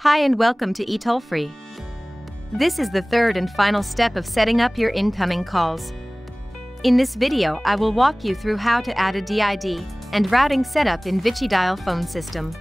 Hi and welcome to eToll Free. This is the third and final step of setting up your incoming calls. In this video I will walk you through how to add a DID and routing setup in ViCiDial phone system.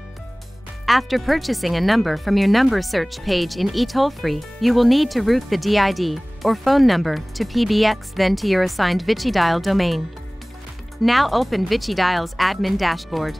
After purchasing a number from your number search page in eToll Free, you will need to route the DID or phone number to PBX then to your assigned ViCiDial domain. Now open ViCiDial's admin dashboard.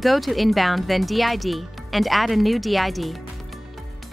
Go to Inbound then DID and add a new DID.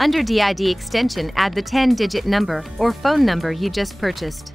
Under DID extension add the 10-digit number or phone number you just purchased.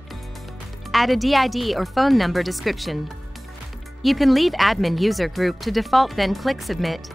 Add a DID or phone number description. You can leave admin user group to default then click submit.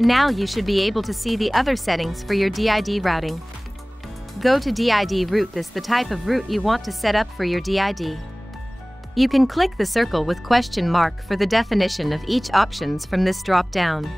Now you should be able to see the other settings for your DID routing. Go to DID route this the type of route you want to set up for your DID. You can click the circle with question mark for the definition of each options from this drop down.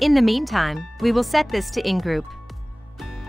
In the meantime, we will set this to in-group.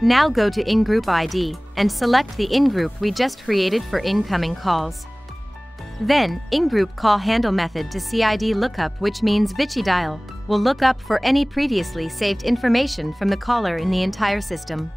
Now go to in-group ID and select the in-group we just created for incoming calls. Then, in-group call handle method to CID lookup which means ViCiDial will look up for any previously saved information from the caller in the entire system.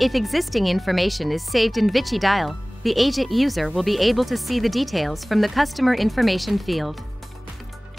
If existing information is saved in ViCiDial, the agent user will be able to see the details from the customer information field.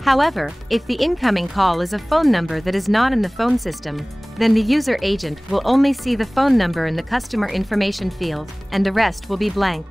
However, if the incoming call is a phone number that is not in the phone system, then the user agent will only see the phone number in the customer information field, and the rest will be blank.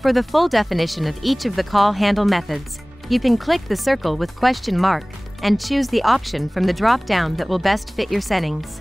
For the full definition of each of the call handle methods, you can click the circle with question mark and choose the option from the drop-down that will best fit your settings.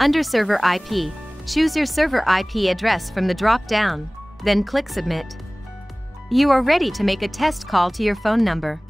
Under Server IP, choose your server IP address from the drop-down, then click Submit. You are ready to make a test call to your phone number.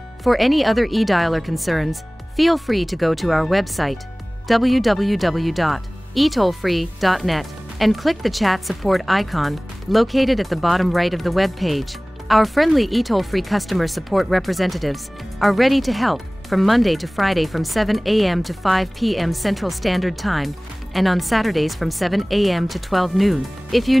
For any other eDialer concerns, feel free to go to our website, www.etollfree.net, and click the chat support icon, located at the bottom right of the web page. Our friendly eToll Free customer support representatives are ready to help from Monday to Friday from 7 a.m. to 5 p.m. Central Standard Time, and on Saturdays from 7 a.m. to 12 noon. If you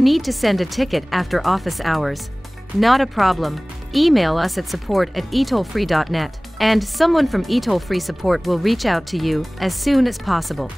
need to send a ticket after office hours, not a problem. Email us at support at etollfree.net, and someone from eToll Free Support will reach out to you as soon as possible.